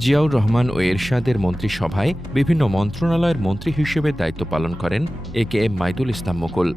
জিয়াউর রহমান ও এরশাদের মন্ত্রিসভায় বিভিন্ন মন্ত্রণালয়ের মন্ত্রী হিসেবে দায়িত্ব পালন করেন A K M Maidul Islam Mukul.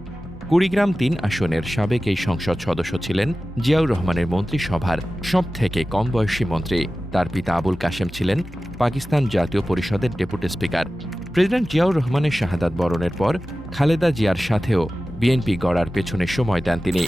Kurigram তিন আসনের সাবেক এই সংসদ সদস্য ছিলেন জিয়াউর রহমানের মন্ত্রিসভার সব থেকে কম বয়সী মন্ত্রী। তার পিতা আবুল কাশেম ছিলেন পাকিস্তান জাতীয় পরিষদের ডেপুটি স্পিকার। প্রেসিডেন্ট জিয়াউর রহমানের শাহাদাত বরণের পর খালেদা জিয়ার সাথেও বিএনপি গড়ার পেছনে সময় দেন তিনি।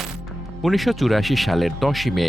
উনিশশো চুরাশি সালের দশই মে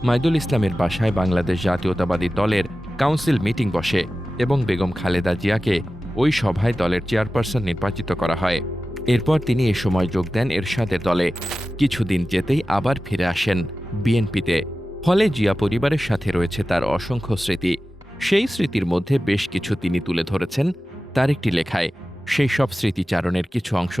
মাইদুল ইসলামের বাসায় বাংলাদেশ জাতীয়তাবাদী দলের কাউন্সিল মিটিং বসে এবং বেগম খালেদা জিয়াকে ওই সভায় দলের চেয়ারপারসন নির্বাচিত করা হয়। এরপর তিনি এ সময় যোগ দেন এরশাদের দলে। কিছুদিন যেতেই আবার ফিরে আসেন বিএনপিতে। ফলে জিয়া পরিবারের সাথে রয়েছে তার অসংখ্য স্মৃতি। সেই স্মৃতির মধ্যে বেশ কিছু তিনি তুলে ধরেছেন তার একটি লেখায়। সেই সব স্মৃতিচারণের কিছু অংশ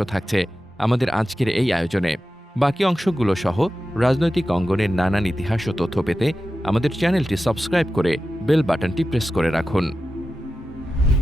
থাকছে আমাদের আজকের এই আয়োজনে। বাকি অংশগুলো সহ রাজনৈতিক অঙ্গনের নানান ইতিহাস ও তথ্য পেতে আমাদের চ্যানেলটি সাবস্ক্রাইব করে বেল বাটনটি প্রেস করে রাখুন।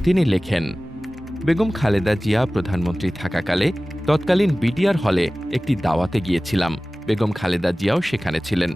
তিনি লেখেন, বেগম খালেদা জিয়া প্রধানমন্ত্রী থাকাকালে তৎকালীন বিডিআর হলে একটি দাওয়াতে গিয়েছিলাম। বেগম খালেদা জিয়াও সেখানে ছিলেন।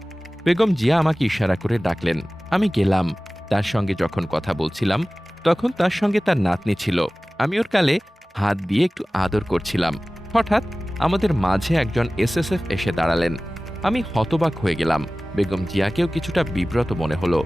বেগম জিয়া আমাকে ইশারা করে ডাকলেন, আমি গেলাম। তার সঙ্গে যখন কথা বলছিলাম, তখন তার সঙ্গে তার নাতনি ছিল। আমি ওর কালে হাত দিয়ে একটু আদর করছিলাম। হঠাৎ আমাদের মাঝে একজন এসএসএফ এসে দাঁড়ালেন। আমি হতবাক হয়ে গেলাম। বেগম জিয়াকেও কিছুটা বিব্রত মনে হলো।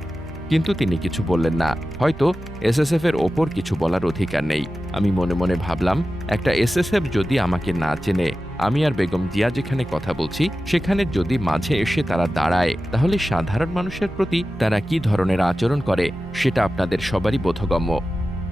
কিন্তু তিনি কিছু বললেন না। হয়তো এসএসএফ এর ওপর কিছু বলার অধিকার নেই। আমি মনে মনে ভাবলাম, একটা এসএসএফ যদি আমাকে না চেনে, আমি আর বেগম জিয়া যেখানে কথা বলছি, সেখানে যদি মাঝে এসে তারা দাঁড়ায়, তাহলে সাধারণ মানুষের প্রতি তারা কি ধরনের আচরণ করে, সেটা আপনাদের সবারই বোধগম্য।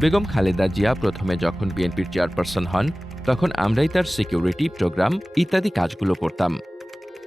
বেগম খালেদা জিয়া প্রথমে যখন বিএনপির চেয়ারপারসন হন তখন আমরাই তার সিকিউরিটি প্রোগ্রাম ইত্যাদি কাজগুলো করতাম।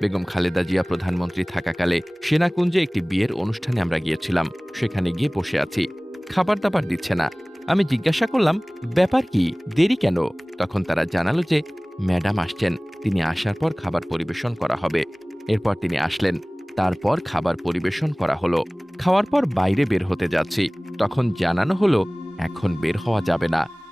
বেগম খালেদা জিয়া প্রধানমন্ত্রী থাকাকালে সেনাকুঞ্জে একটি বিয়ের অনুষ্ঠানে আমরা গিয়েছিলাম। সেখানে গিয়ে বসে আছি। খাবার দাবার দিচ্ছে না। আমি জিজ্ঞাসা করলাম, ব্যাপার কি? দেরি কেন? তখন তারা জানালো যে, ম্যাডাম আসছেন। তিনি আসার পর খাবার পরিবেশন করা হবে। এরপর তিনি আসলেন। তারপর খাবার পরিবেশন করা হলো। খাওয়ার পর বাইরে বের হতে যাচ্ছি। তখন জানানো হলো, এখন বের হওয়া যাবে না।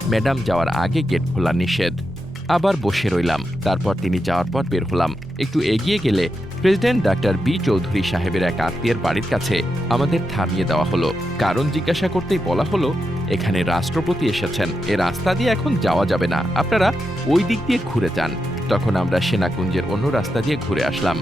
ম্যাডাম যাওয়ার আগে গেট খোলা নিষেধ। আবার বসে রইলাম। তারপর তিনি যাওয়ার পর বের হলাম। একটু এগিয়ে গেলে প্রেসিডেন্ট ডাক্তার বি চৌধুরী সাহেবের এক আত্মীয়ের বাড়ির কাছে আমাদের থামিয়ে দেওয়া হলো। কারণ জিজ্ঞাসা করতেই বলা হলো, এখানে রাষ্ট্রপতি এসেছেন। এ রাস্তা দিয়ে এখন যাওয়া যাবে না। আপনারা ওই দিক দিয়ে ঘুরে যান। তখন আমরা সেনাকুঞ্জের অন্য রাস্তা দিয়ে ঘুরে আসলাম।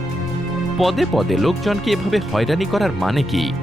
পদে পদে লোকজনকে এভাবে হয়রানি করার মানে কি?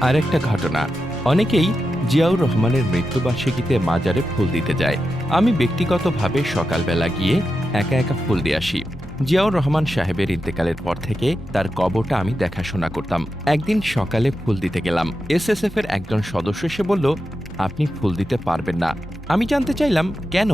আরেকটা ঘটনা। অনেকেই জিয়াউর রহমানের মৃত্যুবার্ষিকীতে মাজারে ফুল দিতে যায়। আমি ব্যক্তিগতভাবে সকালবেলা গিয়ে একা একা ফুল দিয়ে আসি। জিয়াউর রহমান সাহেবের ইন্তেকালের পর থেকে তার কবরটা আমি দেখাশোনা করতাম। একদিন সকালে ফুল দিতে গেলাম। এসএসএফ এর একজন সদস্য এসে বলল, আপনি ফুল দিতে পারবেন না। আমি জানতে চাইলাম, কেন?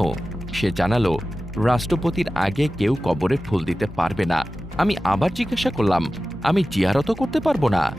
সে জানালো, রাষ্ট্রপতির আগে কেউ কবরে ফুল দিতে পারবে না। আমি আবার জিজ্ঞাসা করলাম, আমি জিয়ারত করতে পারব না?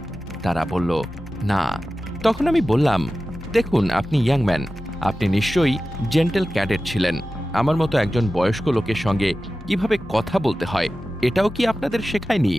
তারা বলল, না। তখন আমি বললাম দেখুন, আপনি ইয়াং ম্যান। আপনি নিশ্চয়ই জেন্টেল ক্যাডেট ছিলেন। আমার মতো একজন বয়স্ক লোকের সঙ্গে কীভাবে কথা বলতে হয়, এটাও কি আপনাদের শেখায়নি?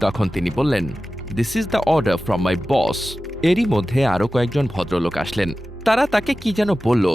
তখন তিনি বললেন this is the order from my boss এরই মধ্যে আরও কয়েকজন ভদ্রলোক আসলেন। তারা তাকে কি যেন বলল।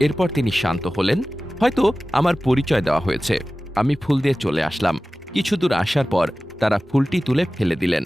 এরপর তিনি শান্ত হলেন। হয়তো আমার পরিচয় দেওয়া হয়েছে। আমি ফুল দিয়ে চলে আসলাম। কিছু দূর আসার পর তারা ফুলটি তুলে ফেলে দিলেন।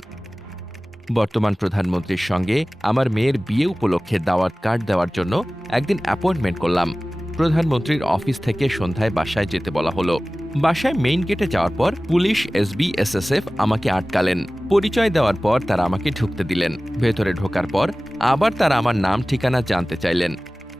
বর্তমান প্রধানমন্ত্রীর সঙ্গে আমার মেয়ের বিয়ে উপলক্ষে দাওয়াত কার্ড দেওয়ার জন্য একদিন অ্যাপয়েন্টমেন্ট করলাম। প্রধানমন্ত্রীর অফিস থেকে সন্ধ্যায় বাসায় যেতে বলা হলো। বাসায় মেইন গেটে যাওয়ার পর পুলিশ, এসবি, এসএসএফ আমাকে আটকালেন। পরিচয় দেওয়ার পর তারা আমাকে ঢুকতে দিলেন। ভেতরে ঢোকার পর আবার তারা আমার নাম, ঠিকানা জানতে চাইলেন।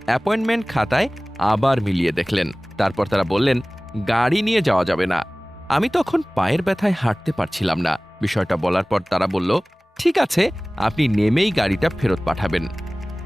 অ্যাপয়েন্টমেন্ট খাতায় আবার মিলিয়ে দেখলেন। তারপর তারা বললেন, গাড়ি নিয়ে যাওয়া যাবে না। আমি তখন পায়ের ব্যথায় হাঁটতে পারছিলাম না। বিষয়টা বলার পর তারা বলল ঠিক আছে, আপনি নেমেই গাড়িটা ফেরত পাঠাবেন।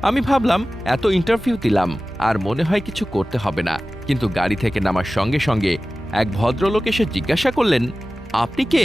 আমি ভাবলাম, এত ইন্টারভিউ দিলাম, আর মনে হয় কিছু করতে হবে না। কিন্তু গাড়ি থেকে নামার সঙ্গে সঙ্গে এক ভদ্রলোক এসে জিজ্ঞাসা করলেন, আপনি কে?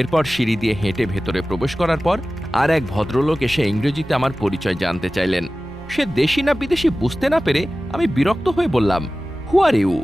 এরপর সিঁড়ি দিয়ে হেঁটে ভেতরে প্রবেশ করার পর আর এক ভদ্রলোক এসে ইংরেজিতে আমার পরিচয় জানতে চাইলেন। সে দেশি না বিদেশি বুঝতে না পেরে আমি বিরক্ত হয়ে বললাম হু আর ইউ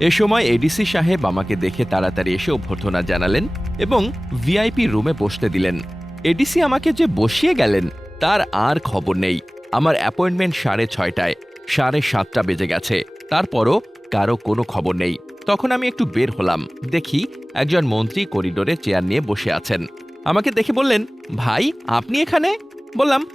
এ সময় এডিসি সাহেব আমাকে দেখে তাড়াতাড়ি এসে অভ্যর্থনা জানালেন এবং ভিআইপি রুমে বসতে দিলেন। এডিসি আমাকে যে বসিয়ে গেলেন, তার আর খবর নেই। আমার অ্যাপয়েন্টমেন্ট সাড়ে ছয়টায়, সাড়ে সাতটা বেজে গেছে। তারপরও কারও কোনো খবর নেই। তখন আমি একটু বের হলাম। দেখি একজন মন্ত্রী করিডোরে চেয়ার নিয়ে বসে আছেন। আমাকে দেখে বললেন, ভাই, আপনি এখানে? বললাম,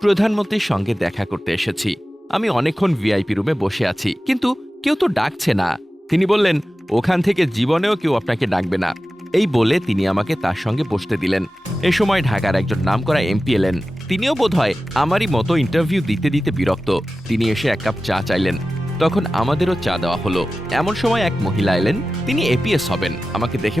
প্রধানমন্ত্রীর সঙ্গে দেখা করতে এসেছি। আমি অনেকক্ষণ ভিআইপি রুমে বসে আছি, কিন্তু কেউ তো ডাকছে না। তিনি বললেন, ওখান থেকে জীবনেও কেউ আপনাকে ডাকবে না। এই বলে তিনি আমাকে তার সঙ্গে বসতে দিলেন। এ সময় ঢাকার একজন নামকরা এমপি এলেন। তিনিও বোধহয় আমারই মতো ইন্টারভিউ দিতে দিতে বিরক্ত। তিনি এসে এক কাপ চা চাইলেন। তখন আমাদেরও চা দেওয়া হলো। এমন সময় এক মহিলা এলেন। তিনি এপিএস হবেন। আমাকে দেখে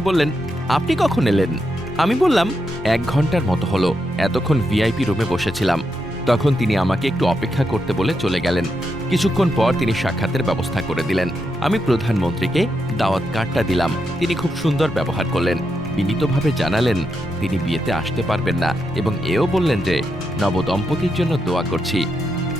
বললেন, আপনি কখন এলেন? আমি বললাম, এক ঘণ্টার মতো হলো। এতক্ষণ ভিআইপি রুমে বসেছিলাম। তখন তিনি আমাকে একটু অপেক্ষা করতে বলে চলে গেলেন। কিছুক্ষণ পর তিনি সাক্ষাতের ব্যবস্থা করে দিলেন। আমি প্রধানমন্ত্রীকে দাওয়াত কার্ডটা দিলাম। তিনি খুব সুন্দর ব্যবহার করলেন। বিনীতভাবে জানালেন, তিনি বিয়েতে আসতে পারবেন না এবং এও বললেন যে, নবদম্পতির জন্য দোয়া করছি।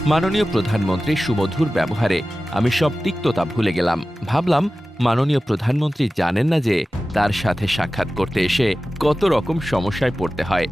মাননীয় প্রধানমন্ত্রী সুমধুর ব্যবহারে আমি সব তিক্ততা ভুলে গেলাম। ভাবলাম, মাননীয় প্রধানমন্ত্রী জানেন না যে, তার সাথে সাক্ষাৎ করতে এসে কত রকম সমস্যায় পড়তে হয়।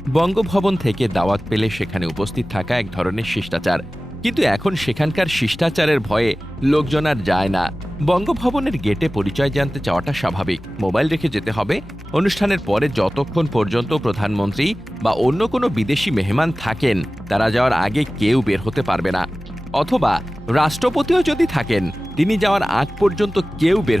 বঙ্গভবন থেকে দাওয়াত পেলে সেখানে উপস্থিত থাকা এক ধরনের শিষ্টাচার। কিন্তু এখন সেখানকার শিষ্টাচারের ভয়ে লোকজন আর যায় না। বঙ্গভবনের গেটে পরিচয় জানতে চাওয়াটা স্বাভাবিক। মোবাইল রেখে যেতে হবে। অনুষ্ঠানের পরে যতক্ষণ পর্যন্ত প্রধানমন্ত্রী বা অন্য কোনো বিদেশি মেহমান থাকেন, তারা যাওয়ার আগে কেউ বের হতে পারবে না। অথবা রাষ্ট্রপতিও যদি থাকেন, তিনি যাওয়ার আগ পর্যন্ত কেউ বের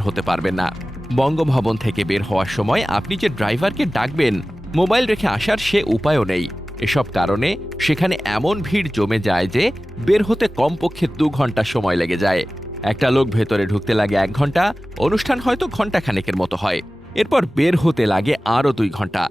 হতে পারবেন না। বঙ্গভবন থেকে বের হওয়ার সময় আপনি যে ড্রাইভারকে ডাকবেন, মোবাইল রেখে আসার সে উপায়ও নেই। এসব কারণে সেখানে এমন ভিড় জমে যায় যে বের হতে কমপক্ষে দু ঘণ্টা সময় লেগে যায়। একটা লোক ভেতরে ঢুকতে লাগে এক ঘণ্টা, অনুষ্ঠান হয়তো ঘণ্টা খানেকের মতো হয়। এরপর বের হতে লাগে আরও দুই ঘণ্টা।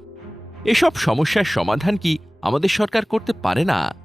এসব সমস্যার সমাধান কি আমাদের সরকার করতে পারে না?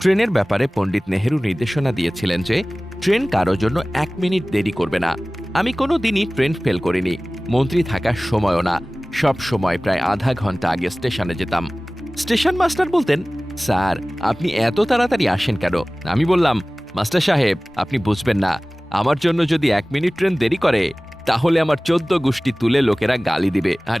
ট্রেনের ব্যাপারে পণ্ডিত নেহেরু নির্দেশনা দিয়েছিলেন যে, ট্রেন কারও জন্য এক মিনিট দেরি করবে না। আমি কোনো দিনই ট্রেন ফেল করিনি। মন্ত্রী থাকার সময়ও না। সব সময় প্রায় আধা ঘণ্টা আগে স্টেশনে যেতাম। স্টেশন মাস্টার বলতেন, স্যার, আপনি এত তাড়াতাড়ি আসেন কেন? আমি বললাম, মাস্টার সাহেব, আপনি বুঝবেন না, আমার জন্য যদি এক মিনিট ট্রেন দেরি করে, তাহলে আমার চোদ্দ গোষ্ঠী তুলে লোকেরা গালি দিবে, আর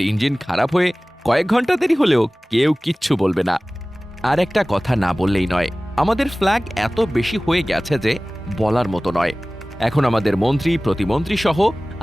ইঞ্জিন খারাপ হয়ে কয়েক ঘণ্টা দেরি হলেও কেউ কিচ্ছু বলবে না। আর একটা কথা না বললেই নয়, আমাদের ফ্ল্যাগ এত বেশি হয়ে গেছে যে বলার মতো নয়। এখন আমাদের মন্ত্রী, প্রতিমন্ত্রী সহ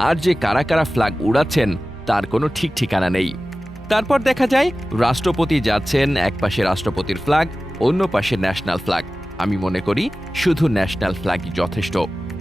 আর যে কারা কারা ফ্ল্যাগ উড়াচ্ছেন, তার কোনো ঠিক ঠিকানা নেই। তারপর দেখা যায়, রাষ্ট্রপতি যাচ্ছেন এক পাশে রাষ্ট্রপতির ফ্ল্যাগ অন্য পাশে ন্যাশনাল ফ্ল্যাগ আমি মনে করি, শুধু ন্যাশনাল ফ্ল্যাগই যথেষ্ট।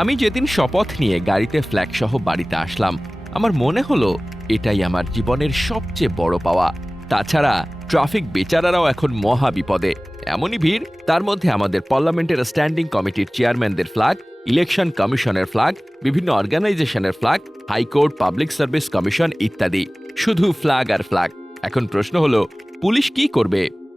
আমি যেদিন শপথ নিয়ে গাড়িতে ফ্ল্যাগ সহ বাড়িতে আসলাম, আমার মনে হলো, এটাই আমার জীবনের সবচেয়ে বড় পাওয়া। তাছাড়া ট্রাফিক বেচারারাও এখন মহা বিপদে। এমনই ভিড়, তার মধ্যে আমাদের পার্লামেন্টের স্ট্যান্ডিং কমিটির চেয়ারম্যানদের ফ্ল্যাগ ইলেকশন কমিশনের ফ্ল্যাগ বিভিন্ন অর্গানাইজেশনের flag high court public service commission ইত্যাদি। শুধু ফ্ল্যাগ আর ফ্ল্যাগ এখন প্রশ্ন হলো, পুলিশ কি করবে?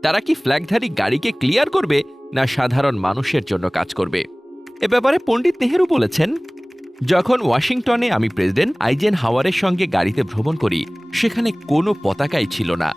তারা কি ফ্ল্যাগধারী গাড়িকে ক্লিয়ার করবে, না সাধারণ মানুষের জন্য কাজ করবে? এ ব্যাপারে পণ্ডিত নেহেরু বলেছেন, যখন ওয়াশিংটনে আমি প্রেসিডেন্ট আইজেন হাওয়ারের সঙ্গে গাড়িতে ভ্রমণ করি, সেখানে কোনো পতাকাই ছিল না।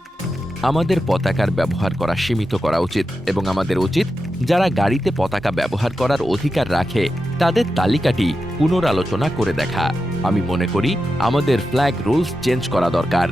আমাদের পতাকার ব্যবহার করা সীমিত করা উচিত এবং আমাদের উচিত যারা গাড়িতে পতাকা ব্যবহার করার অধিকার রাখে, তাদের তালিকাটি পুনরালোচনা করে দেখা। আমি মনে করি আমাদের ফ্ল্যাগ রুলস চেঞ্জ করা দরকার।